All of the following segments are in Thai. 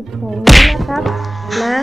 นี้นะครับนะ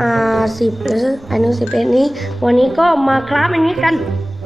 อ่าสิบหรืออนุสิบเอ็ดนี้ วันนี้ก็มาคราฟอันนี้กัน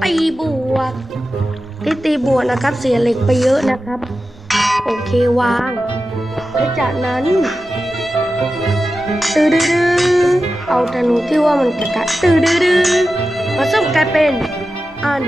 ตีบวกที่ตีบวกนะครับ เสียเหล็กไปเยอะนะครับ โอเควางแล้วจากนั้นตื้อดื้อเอาธนูที่ว่ามันกระกะตื้อดื้อมาส้มกลายเป็นอัน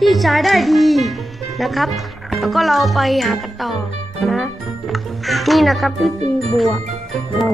ที่ใช้ได้ดีนะครับ แล้วก็เราไปหากันต่อนะ นี่นะครับที่ตีบวก เรา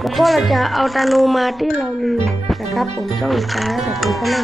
แล้วก็เราจะเอาธนูมาที่เรามีนะครับ ผมต้องช้าแต่ผมก็ไม่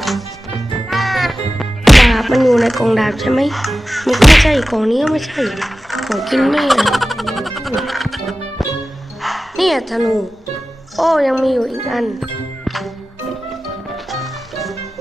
ดาบมันอยู่ในกล่องดาบใช่ไหมมันไม่ใช่ของนี้ก็ไม่ใช่ ของกินแม่เนี่ยธนูโอ้ยังมีอยู่อีกอัน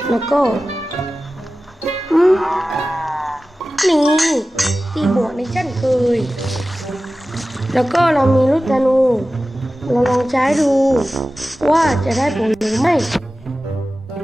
แล้วก็ นี่ ตีบวกในเช่นเคย แล้วก็เรามีลูกธนู เราลองใช้ดูว่าจะได้ผลหรือไม่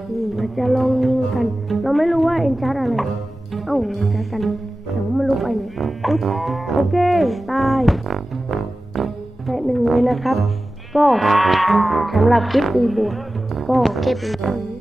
อืมเราจะลองยิงกัน เราไม่รู้ว่าเอ็นชาร์อะไร เอ้าเอ็นชาร์กัน แต่ว่ามันรู้ไปไหนอโอเค ตายแค่หนึ่งเลยนะครับ ก็สำหรับคลิปตีบวกก็แค่เป็นเท่านี้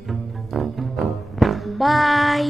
บาย